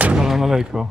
Salam alejko.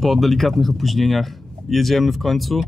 Po delikatnych opóźnieniach jedziemy w końcu.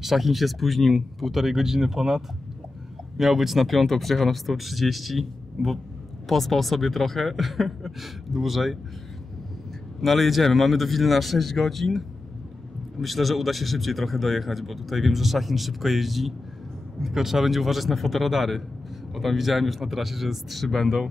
Szachin się spóźnił półtorej godziny ponad. Miał być na piątą, przyjechał na 130, bo pospał sobie trochę dłużej. No ale jedziemy, mamy do Wilna 6 godzin. Myślę, że uda się szybciej trochę dojechać, bo tutaj wiem, że Szachin szybko jeździ. Tylko trzeba będzie uważać na fotoradary. Bo tam widziałem już na trasie, że z trzy będą.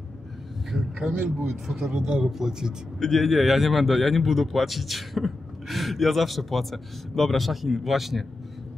К- Камиль будет фоторадары платить. Nie, nie, ja nie będę, ja nie budę płacić. Ja zawsze płacę. Dobra, Szachin, właśnie.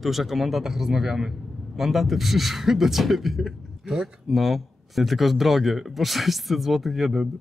To już jak o mandatach rozmawiamy. Mandaty przyszły do ciebie. Так? No. Tylko drogie, bo 600 zł jeden.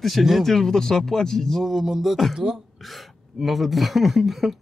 Ty się nie No, ciesz, bo to trzeba płacić. Новые мандаты два? Nowe dwa mandaty.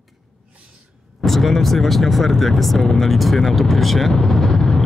Przeglądam sobie właśnie oferty, jakie są na Litwie, na autoplusie.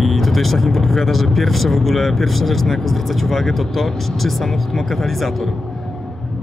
i tutaj Szachin podpowiada, że pierwsze w ogóle, pierwsza rzecz, na jaką zwracać uwagę, to to, czy, czy samochód ma katalizator.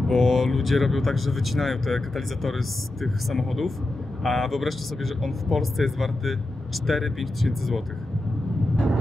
Bo ludzie robią tak, że wycinają te katalizatory z tych samochodów, a wyobraźcie sobie, że on w Polsce jest warty 4-5 tysięcy złotych.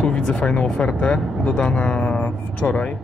Tu widzę fajną ofertę, dodana wczoraj.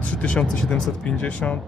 3750,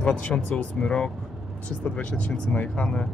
2008 rok, 320 tysięcy najechane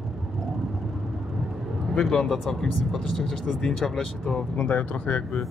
wygląda całkiem sympatycznie, chociaż te zdjęcia w lesie to wyglądają trochę jakby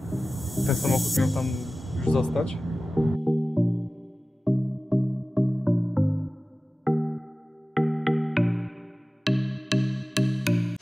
ten samochód miał tam już zostać.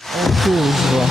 O kurwa.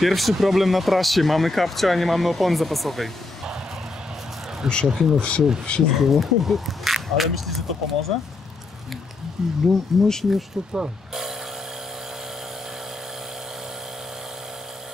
Pierwszy problem na trasie. Mamy kapcia, a nie mamy opony zapasowej. Już Afinów się. Ale myślisz, że to pomoże? no, myślisz to tak.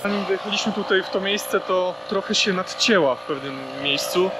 Zanim wyjechaliśmy tutaj w to miejsce, to trochę się nadcięła w pewnym miejscu.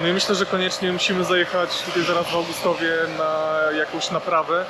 No i myślę, że koniecznie musimy zajechać tutaj zaraz w Augustowie na jakąś naprawę.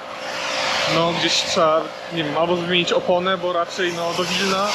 No gdzieś trzeba, nie wiem, albo wymienić oponę, bo raczej no do Wilna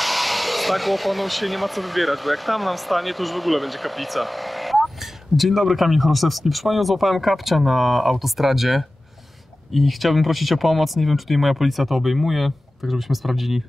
z taką oponą się nie ma co wybierać, bo jak tam nam stanie, to już w ogóle będzie kaplica. Dzień dobry, Kamil Choroszewski. Przypomniał, złapałem kapcia na autostradzie i chciałbym prosić o pomoc. Nie wiem, czy tutaj moja policja to obejmuje, tak żebyśmy sprawdzili.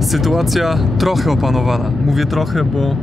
Sytuacja trochę opanowana. Mówię trochę, bo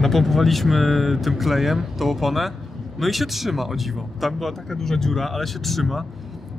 napompowaliśmy tym klejem tą oponę. No i się trzyma, o dziwo. Tam była taka duża dziura, ale się trzyma.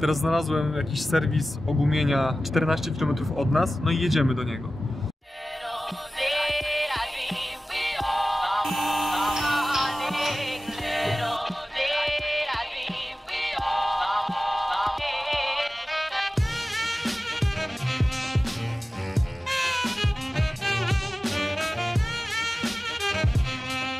Teraz znalazłem jakiś serwis ogumienia 14 km od nas, no i jedziemy do niego.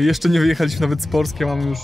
Jeszcze nie wyjechaliśmy nawet z Polski, mamy już,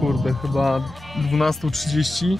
kurde, chyba 12.30,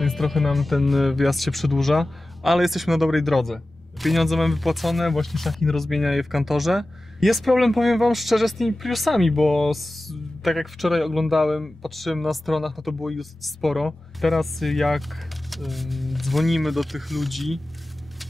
więc trochę nam ten e, wyjazd się przedłuża, ale jesteśmy na dobrej drodze. Pieniądze mamy wypłacone, właśnie Szachin rozmienia je w kantorze. Jest problem, powiem wam szczerze, z tymi Priusami, bo s- tak jak wczoraj oglądałem, patrzyłem na stronach, no to było dosyć sporo. Teraz jak dzwonimy do tych ludzi,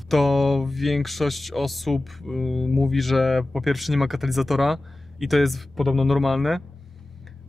to większość osób y, mówi, że po pierwsze nie ma katalizatora, i to jest podobno normalne.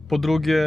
Po drugie,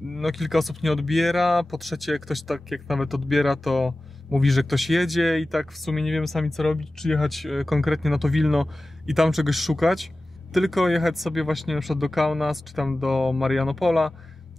no kilka osób nie odbiera. Po trzecie, ktoś tak jak nawet odbiera, to mówi, że ktoś jedzie i tak w sumie nie wiemy sami co robić, czy jechać e, konkretnie na to Wilno i tam czegoś szukać, tylko jechać sobie właśnie na przykład do Kaunas, czy tam do Marianopola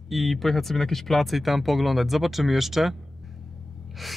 i pojechać sobie na jakieś place i tam pooglądać. Zobaczymy jeszcze.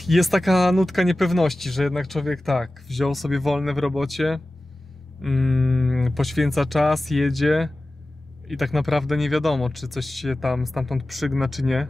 Jest taka nutka niepewności, że jednak człowiek tak, wziął sobie wolne w robocie, Mm, poświęca czas, jedzie i tak naprawdę nie wiadomo, czy coś się tam stamtąd przygna, czy nie.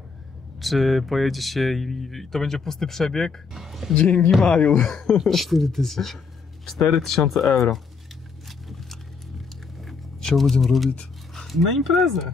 Czy pojedzie się i, i to będzie pusty przebieg? Dzięki Maju. 4000. 4000 euro. Co będziemy robić? Na imprezę.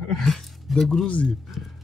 Do Gruzji.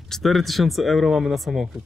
4000 euro mamy na samochód.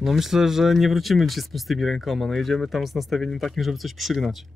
No myślę, że nie wrócimy dzisiaj z pustymi rękoma. No jedziemy tam z nastawieniem takim, żeby coś przygnać.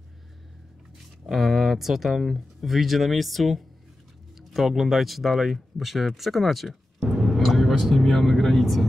A co tam wyjdzie na miejscu, to oglądajcie dalej, bo się przekonacie. No i właśnie mijamy granicę.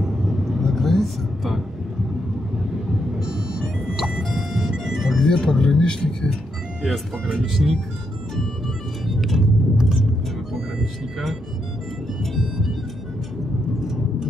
На границе? Tak. А где пограничники? Jest pogranicznik. Idziemy pogranicznika.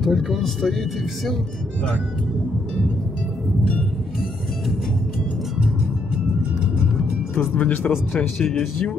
Только он стоит и все. Tak. To będziesz teraz częściej jeździł?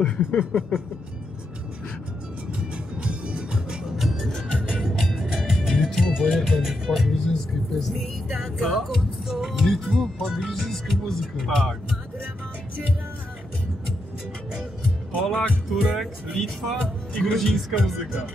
Литву поехали по грузинской песне. Co? Литву по грузинской музыке. Tak. Polak, Turek, Litwa i gruzińska muzyka.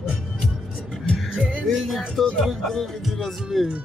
И никто друг друга не разумеет.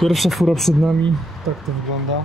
Pierwsza fura przed nami, tak to wygląda.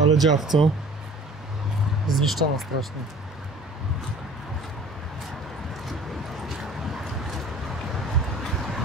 Ale dziad, co? Zniszczona strasznie.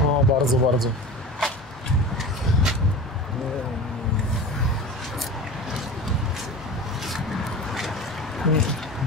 O, bardzo, bardzo.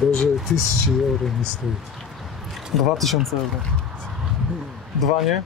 Даже тысячи евро не стоит. 2000 euro. Dwa nie?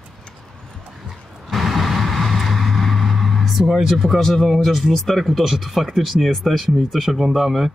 Słuchajcie, pokażę wam chociaż w lusterku to, że tu faktycznie jesteśmy i coś oglądamy.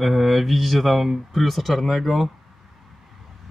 E, widzicie tam Priusa czarnego.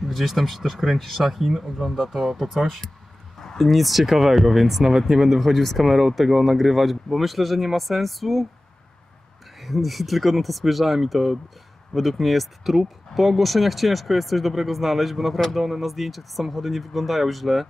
Gdzieś tam się też kręci Szachin, ogląda to, to coś. Nic ciekawego, więc nawet nie będę wychodził z kamerą tego nagrywać, bo myślę, że nie ma sensu. Tylko na to spojrzałem i to według mnie jest trup. Po ogłoszeniach ciężko jest coś dobrego znaleźć, bo naprawdę one na zdjęciach te samochody nie wyglądają źle.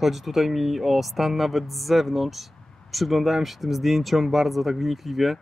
Chodzi tutaj mi o stan nawet z zewnątrz. Przyglądałem się tym zdjęciom bardzo tak wnikliwie,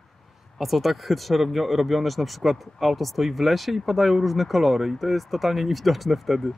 a są tak chytrze robio- robione, że na przykład auto stoi w lesie i padają różne kolory i to jest totalnie niewidoczne wtedy.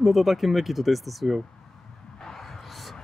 No to takie myki tutaj stosują.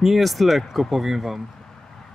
Nie jest lekko, powiem wam.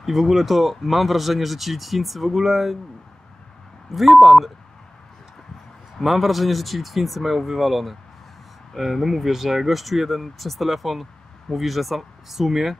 I w ogóle to mam wrażenie, że ci Litwińcy w ogóle wyjebane. Mam wrażenie, że ci Litwińcy mają wywalone. E, No mówię, że gościu jeden przez telefon mówi, że sam w sumie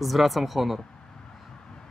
zwracam honor.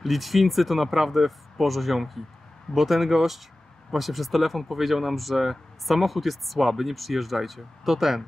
Litwińcy to naprawdę w porze ziomki. Bo ten gość właśnie przez telefon powiedział nam, że samochód jest słaby, nie przyjeżdżajcie. To ten.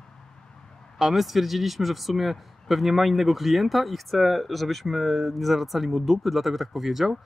A my stwierdziliśmy, że w sumie pewnie ma innego klienta i chce, żebyśmy nie zawracali mu dupy, dlatego tak powiedział.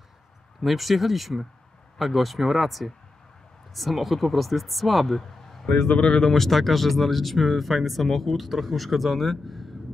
No i przyjechaliśmy. A gość miał rację samochód po prostu jest słaby. Jest dobra wiadomość taka, że znaleźliśmy fajny samochód, trochę uszkodzony,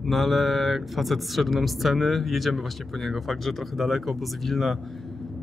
no ale facet zszedł nam z ceny, jedziemy właśnie po niego. Fakt, że trochę daleko, bo z Wilna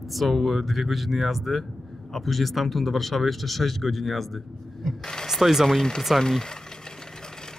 są dwie godziny jazdy, a później stamtąd do Warszawy jeszcze 6 godzin jazdy. Stoi za moimi plecami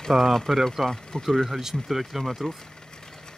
ta perełka, po której jechaliśmy tyle kilometrów,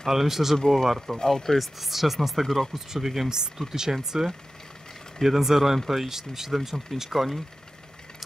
ale myślę, że było warto. Auto jest z 16 roku z przebiegiem 100 tysięcy. 1.0 MPI 75 koni,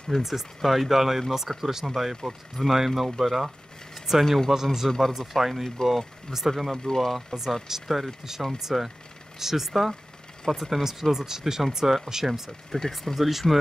więc jest ta idealna jednostka, która się nadaje pod wynajem na Ubera. Cenie uważam, że bardzo fajnej, bo wystawiona była za 4300, facetem ją sprzedał za 3800. Tak jak sprawdzaliśmy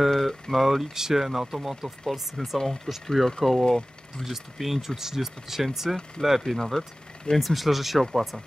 na Olixie, na Automoto w Polsce ten samochód kosztuje około 25-30 tysięcy, lepiej nawet, więc myślę, że się opłaca.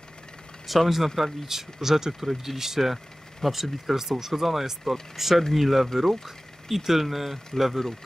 Trzeba będzie naprawić rzeczy, które widzieliście na przybitkach, że są uszkodzone. Jest to przedni lewy róg i tylny lewy róg.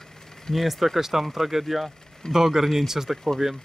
Nie jest to jakaś tam tragedia do ogarnięcia, że tak powiem.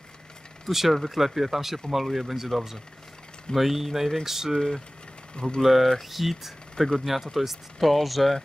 Tu się wyklepie, tam się pomaluje, będzie dobrze. No i największy w ogóle hit tego dnia to, to jest to, że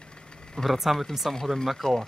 wracamy tym samochodem na kołach.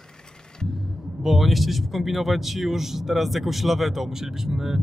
Bo nie chcieliśmy kombinować już teraz z jakąś lawetą. Musielibyśmy.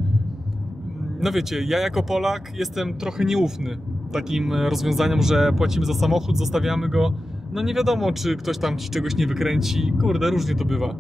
No wiecie, ja jako Polak jestem trochę nieufny takim rozwiązaniom, że płacimy za samochód, zostawiamy go. No nie wiadomo, czy ktoś tam ci czegoś nie wykręci. Kurde, różnie to bywa.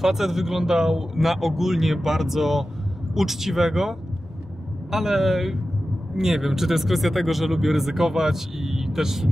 Facet wyglądał na ogólnie bardzo uczciwego, ale nie wiem, czy to jest kwestia tego, że lubię ryzykować i też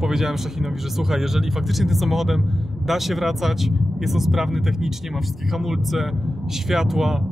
powiedziałem Szachinowi, że słuchaj, jeżeli faktycznie tym samochodem da się wracać, jest on sprawny technicznie, ma wszystkie hamulce, światła,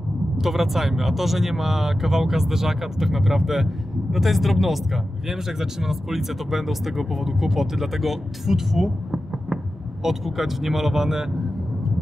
to wracajmy. A to, że nie ma kawałka zderzaka, to tak naprawdę no to jest drobnostka. Wiem, że jak zatrzyma nas policja, to będą z tego powodu kłopoty, dlatego tfu tfu odpukać w niemalowane.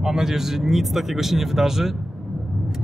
Mam nadzieję, że nic takiego się nie wydarzy.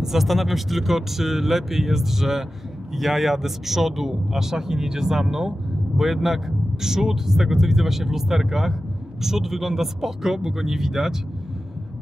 Zastanawiam się tylko, czy lepiej jest, że ja jadę z przodu, a Szachin jedzie za mną, bo jednak przód, z tego co widzę właśnie w lusterkach, przód wygląda spoko, bo go nie widać,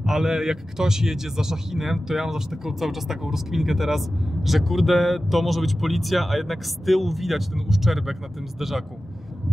ale jak ktoś jedzie za Szachinem, to ja mam zawsze taką, cały czas taką rozkminkę teraz, że kurde, to może być policja, a jednak z tyłu widać ten uszczerbek na tym zderzaku.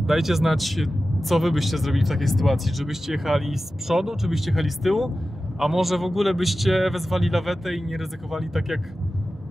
Dajcie znać, co wy byście zrobili w takiej sytuacji, czy byście jechali z przodu, czy byście jechali z tyłu, a może w ogóle byście wezwali lawetę i nie ryzykowali tak jak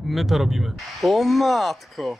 my to robimy. O matko!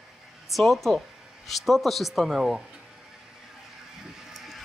Co to? Co to się stanęło?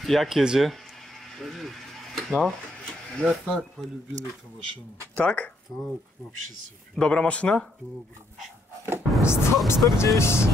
Jak jedzie? No? Я так полюбил эту машину. Tak? Так, вообще супер. Dobra maszyna? Добрая машина. 140.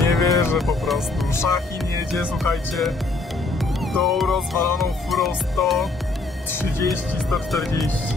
Nie wierzę po prostu. Szachin jedzie, słuchajcie, tą rozwaloną furą 130, 140.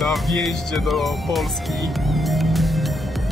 Na wjeździe do Polski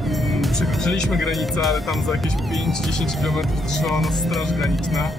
mm, przekroczyliśmy granicę, ale tam za jakieś 5-10 km trzymała nas straż graniczna.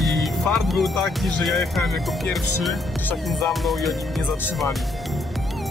I fart był taki, że ja jechałem jako pierwszy, Szachin za mną i oni mnie zatrzymali.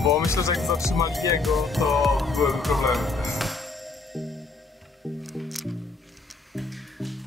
Bo myślę, że jak zatrzymali jego, to byłyby problemy.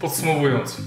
Podsumowując,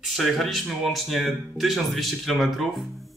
przejechaliśmy łącznie 1200 km,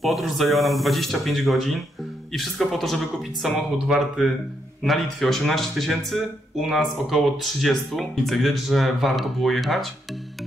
podróż zajęła nam 25 godzin i wszystko po to, żeby kupić samochód warty na Litwie 18 tysięcy, u nas około 30. I co widać, że warto było jechać,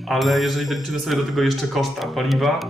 ale jeżeli doliczymy sobie do tego jeszcze koszta paliwa,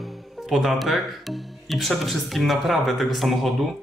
podatek i przede wszystkim naprawę tego samochodu,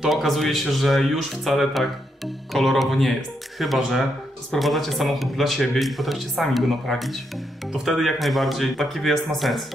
to okazuje się, że już wcale tak kolorowo nie jest. Chyba, że sprowadzacie samochód dla siebie i potraficie sami go naprawić, to wtedy jak najbardziej taki wyjazd ma sens.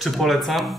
Czy polecam?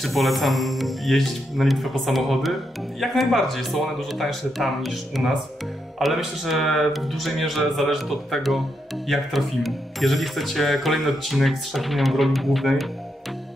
Czy polecam jeździć na Litwę po samochody? Jak najbardziej. Są one dużo tańsze tam niż u nas, ale myślę, że w dużej mierze zależy to od tego, jak trafimy. Jeżeli chcecie kolejny odcinek z Szachinem w roli głównej,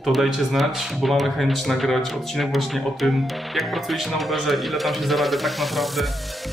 to dajcie znać, bo mamy chęć nagrać odcinek właśnie o tym, jak pracuje się na Uberze, ile tam się zarabia tak naprawdę,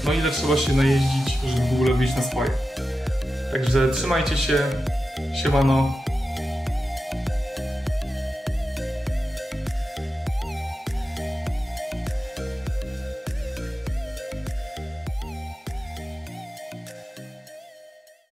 no ile trzeba się najeździć, żeby w ogóle wyjść na swoje. Także trzymajcie się, siemano,